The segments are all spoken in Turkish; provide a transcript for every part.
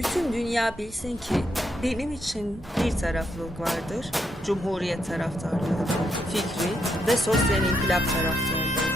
Bütün dünya bilsin ki benim için bir taraflılık vardır. Cumhuriyet taraftarlığı, fikri ve sosyal inkılap taraftarlığı.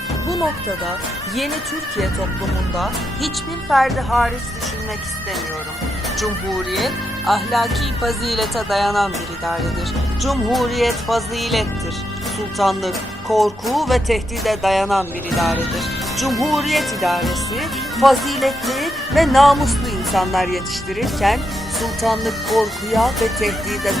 Bu noktada yeni Türkiye toplumunda hiçbir ferdi hariç düşünmek istemiyorum. Cumhuriyet ahlaki fazilete dayanan bir idaredir. Cumhuriyet fazilettir. Sultanlık korku ve tehdide dayanan bir idaredir. Cumhuriyet idaresi faziletli ve namuslu insanlar yetiştirirken sultanlık korkuya ve tehdide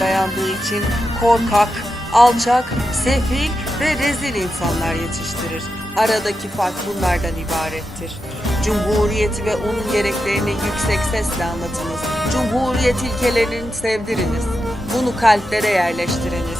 dayandığı için korkak, alçak, sefil ve rezil insanlar yetiştirir. Aradaki fark bunlardan ibarettir. Cumhuriyeti ve onun gereklerini yüksek sesle anlatınız. Cumhuriyet ilkelerini sevdiriniz. Bunu kalplere yerleştiriniz.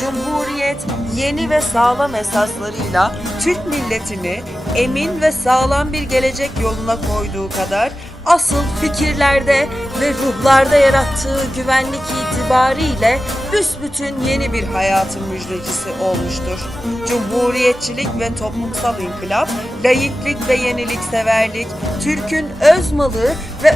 Cumhuriyet yeni ve sağlam esaslarıyla Türk milletini emin ve sağlam bir gelecek yoluna koyduğu kadar asıl fikirlerde ve ruhlarda yarattığı güvenlik itibariyle büsbütün yeni bir hayatın müjdecisi olmuştur. Cumhuriyetçilik ve toplumsal inkılap, layıklık ve yenilikseverlik, Türk'ün öz malı ve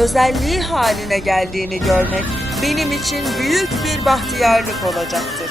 özelliği haline geldiğini görmek benim için büyük bir bahtiyarlık olacaktır.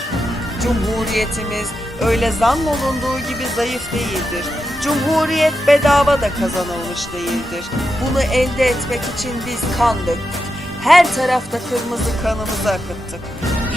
Cumhuriyetimiz öyle zannolunduğu gibi zayıf değildir. Cumhuriyet bedava da kazanılmış değildir. Bunu elde etmek için biz kan döktük. Her tarafta kırmızı kanımızı akıttık.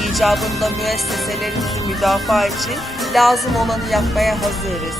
İcabında müesseselerimizi müdafaa için lazım olanı yapmaya hazırız.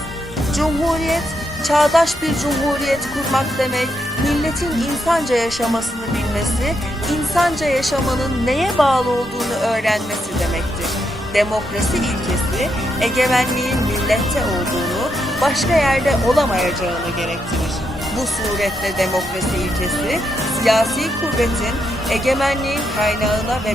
Cumhuriyet, çağdaş bir cumhuriyet kurmak demek, milletin insanca yaşamasını bilmesi, insanca yaşamanın neye bağlı olduğunu öğrenmesi demektir. Demokrasi ilkesi, egemenliğin millette olduğunu, başka yerde olamayacağını gerektirir. Bu suretle demokrasi ilkesi, siyasi kuvvetin egemenliğin kaynağına ve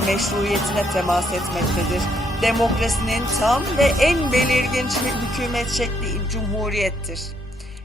meşruiyetine temas etmektedir. Demokrasinin tam ve en belirgin hükümet şekli cumhuriyettir.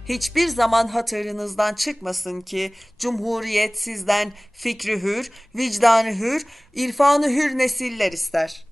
Hiçbir zaman hatırınızdan çıkmasın ki Cumhuriyet sizden fikri hür, vicdanı hür, irfanı hür nesiller ister.